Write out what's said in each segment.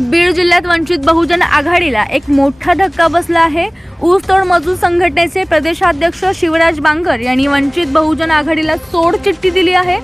बीड जिल्ह्यात वंचित बहुजन आघाडीला एक मोठा धक्का बसला आहे. ऊसतोड मजूर संघटनेचे प्रदेशाध्यक्ष शिवराज बांगर यांनी वंचित बहुजन आघाडीला सोड चिठ्ठी दिली आहे.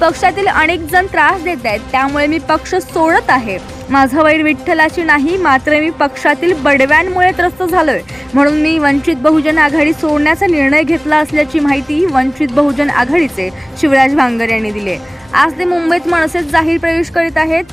पक्षातील अनेक जण त्रास देत आहेत त्यामुळे मी पक्ष सोडत आहे. माझं वैर विठ्ठलाची नाही मात्र मी पक्षातील बडव्यांमुळे त्रस्त झालोय. म्हणून मी वंचित बहुजन आघाडी सोडण्याचा निर्णय घेतला असल्याची माहिती वंचित बहुजन आघाडीचे शिवराज भांगर यांनी दिली आज ते मुंबईत मनसेत जाहीर प्रवेश करीत आहेत.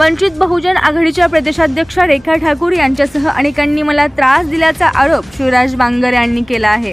वंचित बहुजन आघाडीच्या प्रदेशाध्यक्षा रेखा ठाकूर यांच्यासह अनेकांनी मला त्रास दिल्याचा आरोप शिवराज बांगर यांनी केला आहे.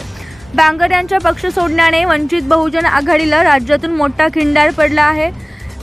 बांगर यांच्या पक्ष सोडण्याने वंचित बहुजन आघाडीला राज्यातून मोठा खिंडार पडला आहे.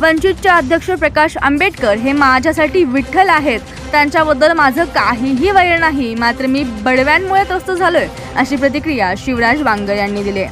वंचितचे अध्यक्ष प्रकाश आंबेडकर हे माझ्यासाठी विठ्ठल आहेत. त्यांच्याबद्दल माझं काहीही वैर नाही मात्र मी बडव्यांमुळे त्रस्त झालोय अशी प्रतिक्रिया शिवराज बांगर यांनी दिली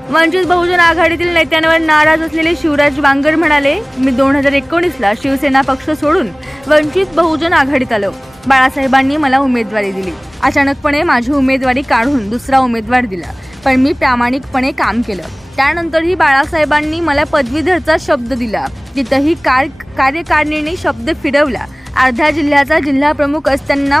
वंचित बहुजन आघाडीतील नेत्यांवर नाराज असलेले शिवराज बांगर म्हणाले मी दोन हजार एकोणीसला शिवसेना पक्ष सोडून वंचित बहुजन आघाडीत आलो. बाळासाहेबांनी मला उमेदवारी दिली. अचानकपणे माझी उमेदवारी काढून दुसरा उमेदवार दिला. पण मी प्रामाणिकपणे काम केलं. त्यानंतरही बाळासाहेबांनी मला पदवीधरचा शब्द दिला. तिथंही कार कार्यकारिणीने शब्द फिरवला. अर्ध्या जिल्ह्याचा जिल्हा प्रमुख असताना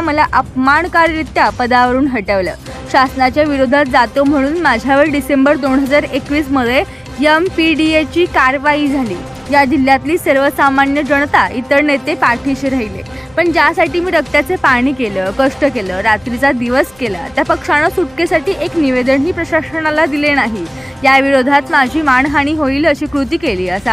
मला अपमानकाररित्या पदावरून हटवलं. शासनाच्या विरोधात जातो म्हणून माझ्यावर डिसेंबर दोन हजार एकवीसमध्ये एम पी डी एची कारवाई झाली. या जिल्ह्यातली सर्वसामान्य जनता इतर नेते पाठीशी राहिले. पण ज्यासाठी मी रक्ताचे पाणी केलं कष्ट केलं रात्रीचा दिवस केला त्या पक्षानं सुटकेसाठी एक निवेदनही प्रशासनाला दिले नाही. याविरोधात माझी मानहानी होईल अशी कृती केली असा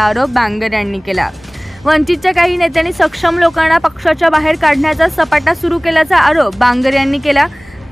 आरोप बांगर यांनी केला. वंचितच्या काही नेत्यांनी सक्षम लोकांना पक्षाच्या बाहेर काढण्याचा सपाटा सुरू केल्याचा आरोप बांगर यांनी केला.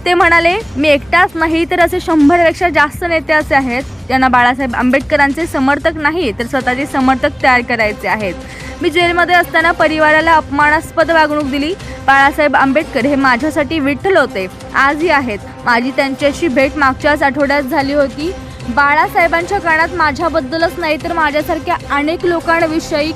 ते म्हणाले मी एकटाच नाही तर असे शंभरपेक्षा जास्त नेते असे आहेत ज्यांना बाळासाहेब आंबेडकरांचे समर्थक नाही तर स्वतःचे समर्थक तयार करायचे आहेत. मी जेलमध्ये असताना परिवाराला अपमानास्पद वागणूक दिली. बाळासाहेब आंबेडकर हे माझ्यासाठी विठ्ठल होते. आजही आहेत. माझी त्यांच्याशी भेट मागच्याच आठवड्यात झाली होती. बाळासाहेबांच्या काळात माझ्याबद्दलच नाही तर माझ्यासारख्या अनेक लोकांविषयी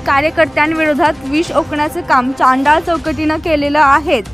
कार्यकर्त्यांविरोधात विष ओकण्याचे काम चांडाळ चौकटीनं केलेलं आहेच.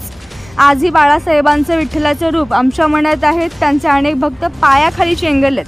आजही बाळासाहेबांचं विठ्ठलाचं रूप आमच्या मनात आहेत. त्यांचे अनेक भक्त पायाखाली चेंगरलेत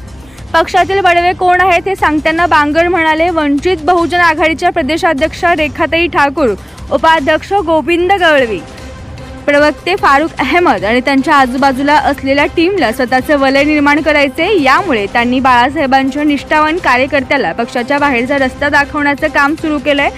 पक्षातील बडवे कोण आहेत हे सांगताना बांगर म्हणाले वंचित बहुजन आघाडीच्या प्रदेशाध्यक्ष रेखाताई ठाकूर उपाध्यक्ष गोविंद गवळवी प्रवक्ते फारुख अहमद आणि त्यांच्या आजूबाजूला असलेल्या टीमला स्वतःचे वलय निर्माण करायचे. यामुळे त्यांनी बाळासाहेबांच्या निष्ठावान कार्यकर्त्याला पक्षाच्या बाहेरचा रस्ता दाखवण्याचं काम सुरू केलंय.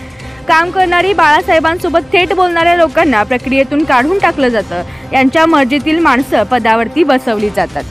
काम करणारी बाळासाहेबांसोबत थेट बोलणाऱ्या लोकांना प्रक्रियेतून काढून टाकलं जातं. यांच्या मर्जीतील माणसं पदावरती बसवली जातात.